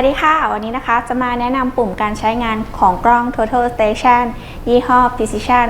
วัสดีค่ะ วันนี้นะคะจะมาแนะนำปุ่มการใช้งานของกล้อง Total Station ยี่ห้อ Precision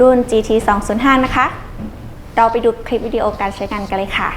รุ่น GT 205นะคะ เราไปดูคลิปวิดีโอการใช้งานกันเลยค่ะ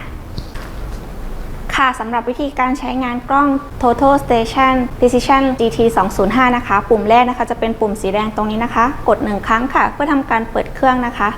ค่ะสำหรับวิธีการใช้งานกล้อง Total Station Precision GT 205นะคะ ปุ่มแรกนะคะจะเป็นปุ่มสีแดงตรงนี้นะคะ กด 1 ครั้งค่ะ เพื่อทำการเปิดเครื่องนะคะ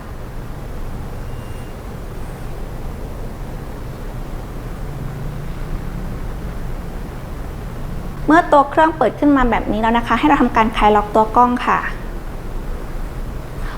เมื่อตัวเครื่องเปิดขึ้นมาแบบนี้แล้วนะคะ ให้เราทำการคลายล็อกตัวกล้องค่ะ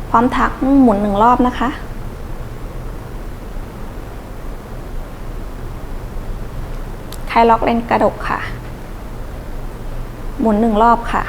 พร้อมทักหมุนหนึ่งรอบนะคะ คลายล็อกเลนกระดกค่ะ หมุนหนึ่งรอบค่ะ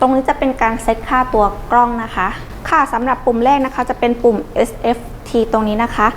ตรงนี้จะเป็นการเซตค่าตัวกล้องนะคะ ค่ะสำหรับปุ่มแรกนะคะจะเป็นปุ่ม SFT ตรงนี้นะคะ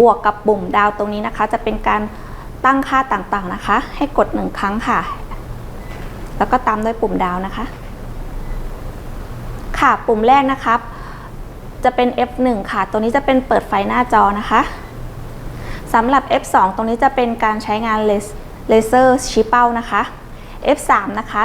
บวกกับปุ่มดาวตรงนี้นะคะ จะเป็นการตั้งค่าต่างๆนะคะ ให้กดหนึ่งครั้งค่ะ แล้วก็ตามด้วยปุ่มดาวนะคะ ค่ะปุ่มแรกนะครับ จะเป็น F1 ค่ะตัวนี้จะเป็นเปิดไฟหน้าจอนะคะสำหรับ F2 ตรงนี้จะเป็นการใช้งานเลเซอร์ชี้เป้านะคะ F3 นะคะ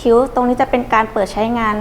ทิวตรงนี้จะเป็นการเปิดใช้งาน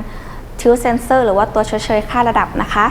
ทิวเซนเซอร์หรือว่าตัวชดเชยค่าระดับนะคะ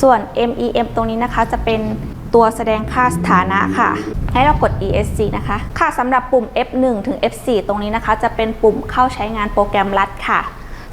ส่วน MEM ตรงนี้นะคะจะเป็น ตัวแสดงค่าสถานะค่ะ ให้เรากด ESC นะคะ ค่ะสำหรับปุ่ม F1 ถึง F4 ตรงนี้นะคะ จะเป็นปุ่มเข้าใช้งานโปรแกรมลัดค่ะ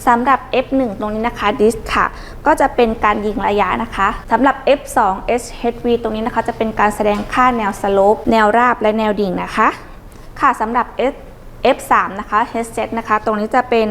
สำหรับ F1 ตรงนี้นะคะ disk ค่ะ ก็จะเป็นการยิงระยะนะคะสำหรับ F2 SHV ตรงนี้นะคะ จะเป็นการแสดงค่าแนวสโลปแนวราบและแนวดิ่งนะคะ ค่ะสำหรับ S F3 นะคะ headset นะคะ ตรงนี้จะเป็น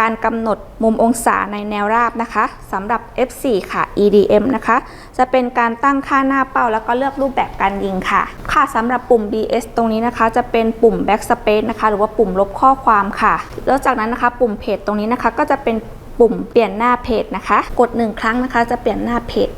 การกำหนดมุมองศาในแนวราบนะคะสำหรับ F4 ค่ะ EDM นะคะ จะเป็นการตั้งค่าหน้าเป้า แล้วก็เลือกรูปแบบการยิงค่ะ ค่ะสำหรับปุ่ม BS ตรงนี้นะคะ จะเป็นปุ่ม backspace นะคะ หรือว่าปุ่มลบข้อความค่ะ แล้วจากนั้นนะคะปุ่มเพจตรงนี้นะคะก็จะเป็นปุ่มเปลี่ยนหน้าเพจนะคะ กด 1 ครั้งนะคะ จะเปลี่ยนหน้าเพจ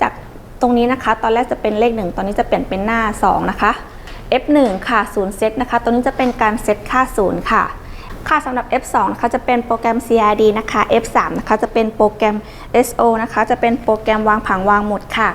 จากตรงนี้นะคะ ตอนแรกจะเป็นเลข 1 ตอนนี้จะเปลี่ยนเป็นหน้า 2 นะคะ F1 ค่ะ0เซตนะคะตัวนี้จะเป็นการเซตค่า0ค่ะ ค่ะสำหรับ F2 นะคะจะเป็นโปรแกรม CRD นะคะ F3 นะคะจะเป็นโปรแกรม SO นะคะจะเป็นโปรแกรมวางผังวางหมุดค่ะ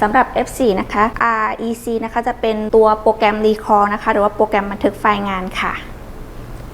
สำหรับ F4 นะคะ REC นะคะจะเป็นตัวโปรแกรม Recall นะคะหรือว่าโปรแกรมบันทึกไฟล์งานค่ะ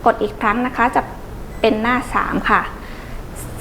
กดอีกครั้งนะคะจะเป็นหน้า 3 ค่ะ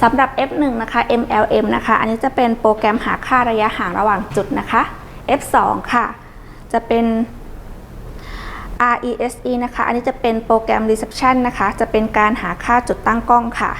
สำหรับ F1 นะคะ MLM นะคะ อันนี้จะเป็นโปรแกรมหาค่าระยะห่างระหว่างจุดนะคะ F2 ค่ะ จะเป็น RESE นะคะ อันนี้จะเป็นโปรแกรม Reception นะคะ จะเป็นการหาค่าจุดตั้งกล้องค่ะ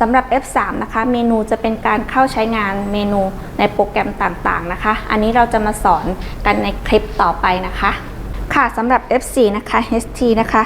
สำหรับ F3 นะคะ เมนูจะเป็นการเข้าใช้งานเมนูในโปรแกรมต่างๆนะคะ อันนี้เราจะมาสอนกันในคลิปต่อไปนะคะ ค่ะสำหรับ F4 นะคะ HT นะคะ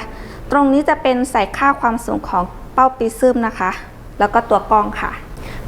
ตรงนี้จะเป็นใส่ค่าความสูงของเป้าปีซึมนะคะ แล้วก็ตัวกล้องค่ะ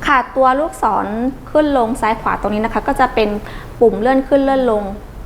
ค่ะตัวลูกศรขึ้นลงซ้ายขวาตรงนี้นะคะ ก็จะเป็นปุ่มเลื่อนขึ้นเลื่อนลง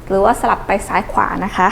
หรือว่าสลับไปซ้ายขวานะคะ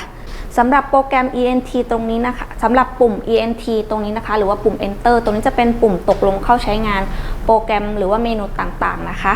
สำหรับโปรแกรม ENT ตรงนี้นะคะสำหรับปุ่ม ENT ตรงนี้นะคะ หรือว่าปุ่ม Enter ตรงนี้จะเป็นปุ่มตกลงเข้าใช้งาน โปรแกรมหรือว่าเมนูต่างๆนะคะ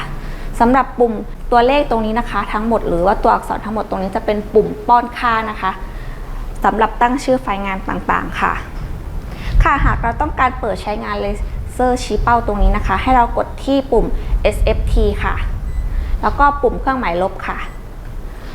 สำหรับปุ่มตัวเลขตรงนี้นะคะ ทั้งหมดหรือว่าตัวอักษรทั้งหมดตรงนี้จะเป็นปุ่มป้อนค่านะคะสำหรับตั้งชื่อไฟล์งานต่างๆค่ะ ค่ะหากเราต้องการเปิดใช้งานเลเซอร์ชี้เป้าตรงนี้นะคะ ให้เรากดที่ปุ่ม SFT ค่ะ แล้วก็ปุ่มเครื่องหมายลบค่ะ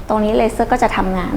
ตรงนี้เลเซอร์ก็จะทำงาน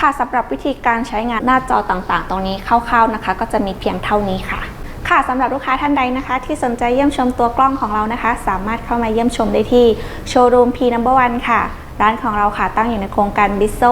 ค่ะสำหรับวิธีการใช้งานหน้าจอต่างๆ ตรงนี้คร่าวๆนะคะ ก็จะมีเพียงเท่านี้ค่ะ ค่ะสำหรับลูกค้าท่านใดนะคะ ที่สนใจเยี่ยมชมตัวกล้องของเรานะคะ สามารถเข้ามาเยี่ยมชมได้ที่โชว์รูม P Number One ค่ะ ร้านของเราค่ะตั้งอยู่ในโครงการบิโซ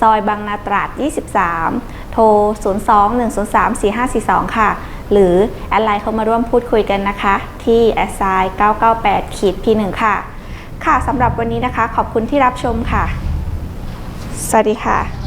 ซอยบางนาตราด 23 โทร 02-103-4542 ค่ะ หรือแอดไลน์เข้ามาร่วมพูดคุยกันนะคะ ที่แอดไซน์998ขีด P1 ค่ะ ค่ะสำหรับวันนี้นะคะ ขอบคุณที่รับชมค่ะ สวัสดีค่ะ